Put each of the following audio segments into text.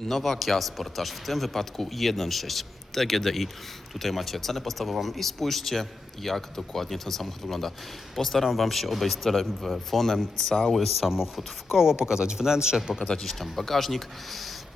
Nowa Kia Sportage, w tym wypadku 1.6 TGDI. Tutaj macie cenę podstawową i spójrzcie, jak dokładnie ten samochód wygląda. Postaram Wam się obejść telefonem cały samochód w koło, pokazać wnętrze, pokazać gdzieś tam bagażnik.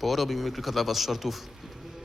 Porobimy kilka dla Was shortów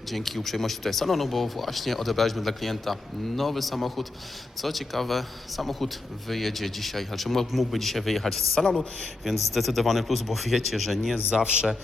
dzięki uprzejmości tutaj salonu, bo właśnie odebraliśmy dla klienta nowy samochód. Co ciekawe, samochód wyjedzie dzisiaj, znaczy mógł- mógłby dzisiaj wyjechać z salonu, więc zdecydowany plus, bo wiecie, że nie zawsze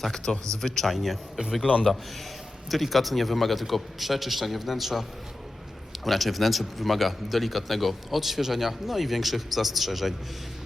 tak to zwyczajnie wygląda. Delikatnie wymaga tylko przeczyszczenia wnętrza, raczej wnętrze wymaga delikatnego odświeżenia, no i większych zastrzeżeń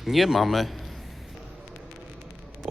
nie mamy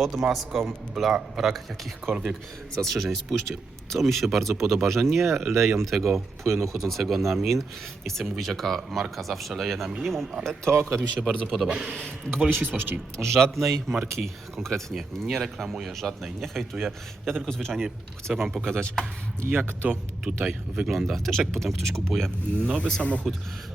pod maską bla, brak jakichkolwiek zastrzeżeń. Spójrzcie, co mi się bardzo podoba, że nie leją tego płynu chodzącego na min. Nie chcę mówić, jaka marka zawsze leje na minimum, ale to akurat mi się bardzo podoba. Gwoli ścisłości, żadnej marki konkretnie nie reklamuję, żadnej nie hejtuję. Ja tylko zwyczajnie chcę Wam pokazać, jak to tutaj wygląda. Też jak potem ktoś kupuje nowy samochód,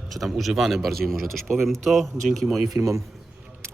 czy tam używany bardziej może też powiem, to dzięki moim filmom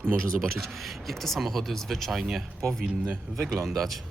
może zobaczyć, jak te samochody zwyczajnie powinny wyglądać.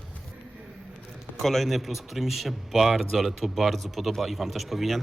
Kolejny plus, który mi się bardzo, ale to bardzo podoba i Wam też powinien.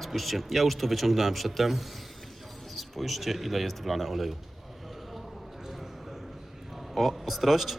Spójrzcie, ja już to wyciągnąłem przedtem. Spójrzcie, ile jest wlane oleju. O, ostrość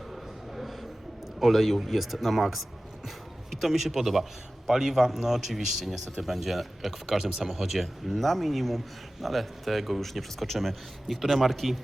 oleju jest na maks. I to mi się podoba. Paliwa, no oczywiście, niestety będzie jak w każdym samochodzie na minimum, no ale tego już nie przeskoczymy. Niektóre marki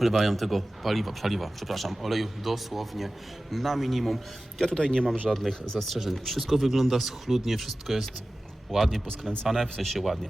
wlewają tego paliwa, paliwa, przepraszam, oleju dosłownie na minimum. Ja tutaj nie mam żadnych zastrzeżeń. Wszystko wygląda schludnie, wszystko jest ładnie poskręcane, w sensie ładnie.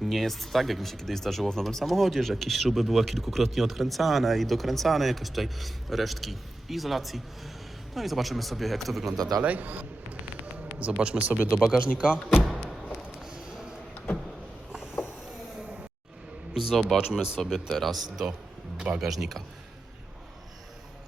Nie jest tak, jak mi się kiedyś zdarzyło w nowym samochodzie, że jakieś śruby były kilkukrotnie odkręcane i dokręcane, jakieś tutaj resztki izolacji. No i zobaczymy sobie, jak to wygląda dalej. Zobaczmy sobie do bagażnika. Zobaczmy sobie teraz do bagażnika.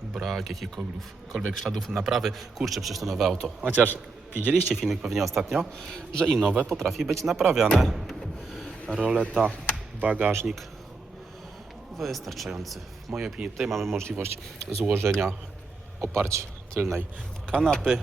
Brak jakichkolwiek śladów naprawy. Kurczę, przecież to nowe auto. Chociaż widzieliście filmik pewnie ostatnio, że i nowe potrafi być naprawiane. Roleta, bagażnik wystarczający. W mojej opinii tutaj mamy możliwość złożenia oparć tylnej kanapy.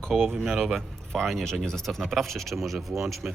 Koło wymiarowe. Fajnie, że nie zestaw naprawczy. Jeszcze może włączmy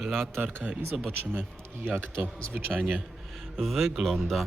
latarkę i zobaczymy, jak to zwyczajnie wygląda.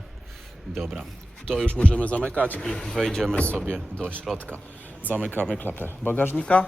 Dobra, to już możemy zamykać i wejdziemy sobie do środka. Zamykamy klapę bagażnika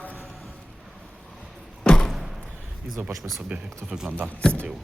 i zobaczmy sobie, jak to wygląda z tyłu.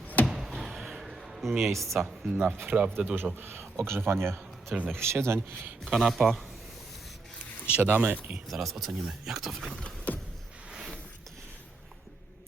Miejsca naprawdę dużo. Ogrzewanie tylnych siedzeń, kanapa. Siadamy i zaraz ocenimy, jak to wygląda.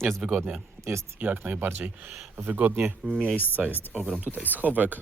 Jest wygodnie, jest jak najbardziej wygodnie. Miejsca jest ogrom. Tutaj schowek,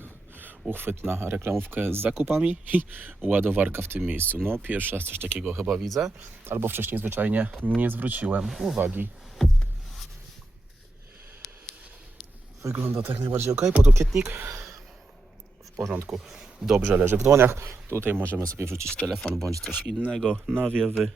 uchwyt na reklamówkę z zakupami i ładowarka w tym miejscu. No, pierwszy raz coś takiego chyba widzę, albo wcześniej zwyczajnie nie zwróciłem uwagi. Wygląda tak najbardziej ok. Podłokietnik w porządku. Dobrze leży w dłoniach. Tutaj możemy sobie wrzucić telefon bądź coś innego. Nawiewy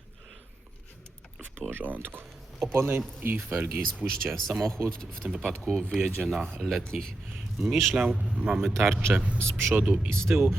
w porządku. Opony i felgi. Spójrzcie, samochód w tym wypadku wyjedzie na letnich Michelin. Mamy tarczę z przodu i z tyłu.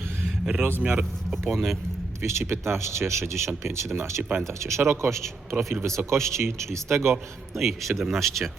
Rozmiar opony 215, 65, 17. Pamiętajcie, szerokość, profil wysokości, czyli z tego, no i 17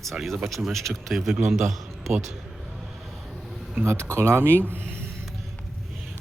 cali. Zobaczymy jeszcze, jak tutaj wygląda pod nad kolami.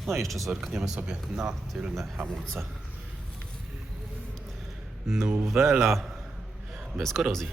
No i jeszcze zerkniemy sobie na tylne hamulce. Nuwela bez korozji.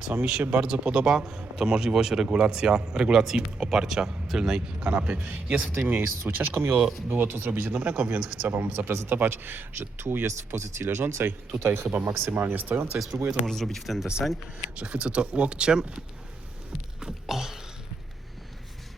Co mi się bardzo podoba, to możliwość regulacja, regulacji oparcia tylnej kanapy. Jest w tym miejscu. Ciężko mi było to zrobić jedną ręką, więc chcę Wam zaprezentować, że tu jest w pozycji leżącej, tutaj chyba maksymalnie stojącej. Spróbuję to może zrobić w ten deseń, że chwycę to łokciem.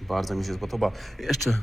Bardzo mi się podoba. Jeszcze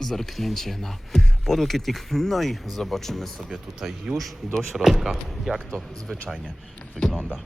zerknięcie na podłokietnik. No i zobaczymy sobie tutaj już do środka, jak to zwyczajnie wygląda.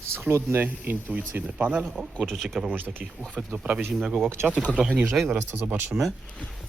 Schludny, intuicyjny panel. O kurczę, ciekawe, może taki uchwyt do prawie zimnego łokcia, tylko trochę niżej, zaraz to zobaczymy,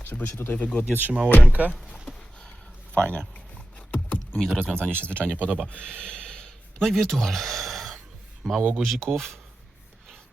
żeby się tutaj wygodnie trzymało rękę. Fajnie. Mi to rozwiązanie się zwyczajnie podoba. No i wirtual. Mało guzików,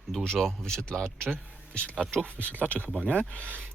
dużo wyświetlaczy, wyświetlaczów, wyświetlaczy chyba nie.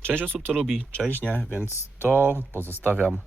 Część osób to lubi, część nie, więc to pozostawiam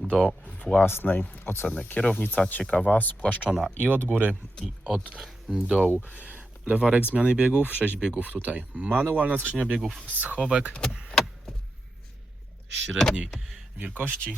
do własnej oceny. Kierownica ciekawa, spłaszczona i od góry, i od dołu. Lewarek zmiany biegów, 6 biegów tutaj. Manualna skrzynia biegów, schowek średniej wielkości.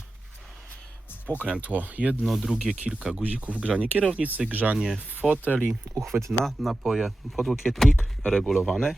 Pokrętło jedno, drugie, kilka guzików, grzanie kierownicy, grzanie foteli, uchwyt na napoje, podłokietnik regulowany.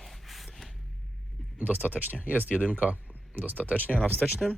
Dostatecznie. Jest jedynka dostatecznie. Na wstecznym?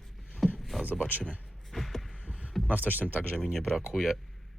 Teraz zobaczymy. Na wstecznym także mi nie brakuje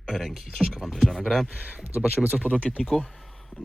ręki. Troszkę Wam też nagrałem. Zobaczymy co w podłokietniku.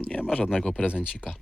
Nie ma żadnego prezencika.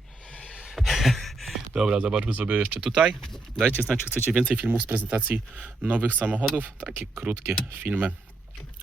Dobra, zobaczmy sobie jeszcze tutaj. Dajcie znać, czy chcecie więcej filmów z prezentacji nowych samochodów. Takie krótkie filmy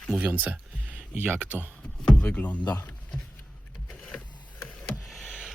mówiące, jak to wygląda.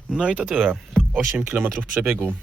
No i to tyle. 8 km przebiegu.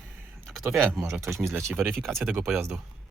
Kto wie, może ktoś mi zleci weryfikację tego pojazdu.